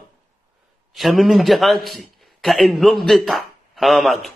shamimi njahansi ka enom deta hamamadu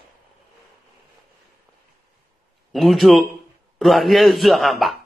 ngujo rwariezo hamba.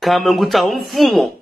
Kame nguta mfumo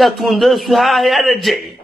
wana- ya yatundeswe haya yareje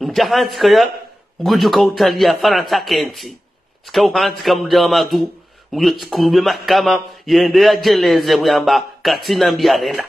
njahansi kaya ngujo kautalia faransa kensi sikauhansi kamja wa madu ngujo tikurube mahakama yende yajeleze buyamba katina mbiarena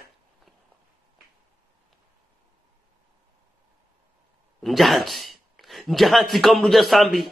njahansi njahansi kamruja sambi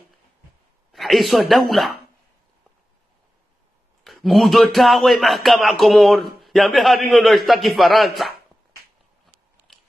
rais wa daula nguzo tawe mahakama komori yambe hadi ngondo shtaki faransa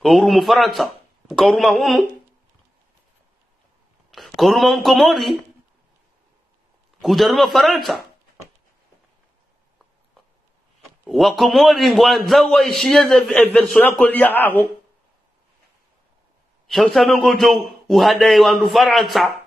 kaurumu faransa ukauruma hunu. Kauruma mkomori. Kujaruma faransa wakomori ngwanza waishie everso yako lia haho. Shausamengojo ngojo uhadaye wandu faransa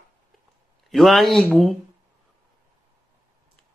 yoaibu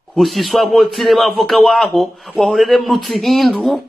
husiswa motsine mavoka waho wahorere mrutsi hindu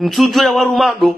mtsujo ya warumando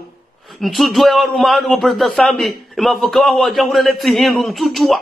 mtsujo ya warumando wa president sambi. Mavoka waho netsi hindu mtsujua.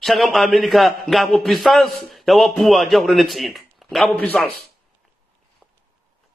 Shanga amerika ngapo puissance ya wapua netsi hindu. Ngapo puissance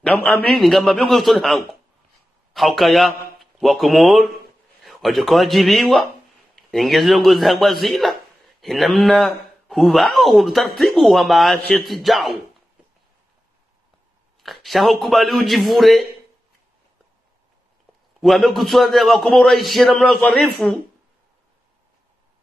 ngam amini ngam mabiongo yutoni hangu. Haukaya wakomor wajokawajibiwa ingezilongozi hangwa zila inamna hubao hundu taratibu hamba asheti jao shaho kubali ujivure wame kutswanda wakomora ishie namna wasarifu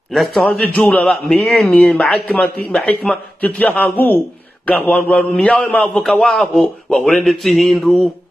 na jula ba mimi mahikma mahikma titia hangu. Gahwandu warumiyawe mavuka waho wahurende tsihindu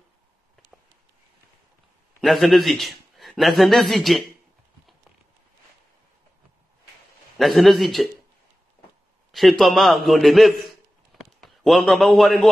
nazende zije. Nazende zije. Nazende zije. Shetwa mangi ondemevu wandu ambao huwarengo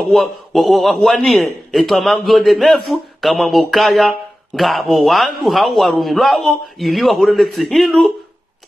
wahuanie etwa mangi ondemevu kamwambo kaya ngabo wandu warumi warumilwawo ili wahurende hindu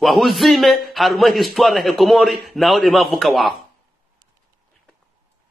wahuzime haruma histwara hekomori naode mavuka waho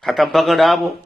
hata mpaka ndabo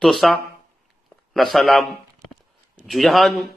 tosa na salamu. Juu ya hanyu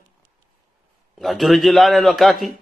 ngajorejelana wakati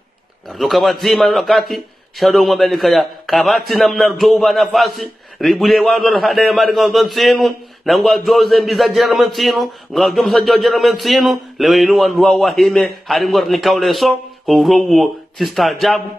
ngatoka mazima wakati shado mwambelika ya kabati namna rjouba nafasi ribule wandu hada ya mari ngawon sinu na ngwa joze mbiza jerman sinu ngwa jomsa jo jerman sinu lewe inu wandu wa wahime hari ngor ni kaule so tista tistajabu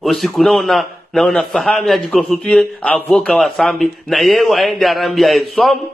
usiku naona naona fahamu ajikonstituye avoka wa sambi na yeye aende ya esomu.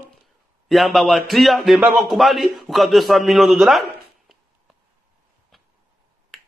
Yamba watia demba wakubali ukatoe sa milioni de dolari.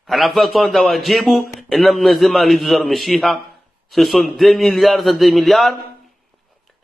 Halafu atwanda wajibu ena mnazima alizozarumishiha ce sont 2 milliards et 2 milliards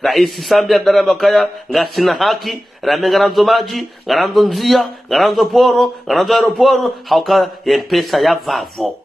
raisi sambi adaramba kaya ngasina haki rame ngaranzo maji ngaranzo nzia ngaranzo poro ngaranzo aeroporo hauka yempesa ya vavo.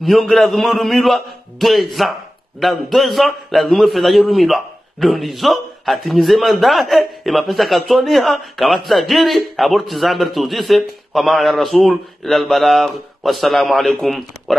Nyonge lazima irumilwa deux ans. Dans deux ans lazima fedha yorumilwa donizo hatimize mandahe imapesa katsoniha kawatajiri aborti zamber tuzise. Wa maana rasul ila albalagh. Wassalamu alaikum wa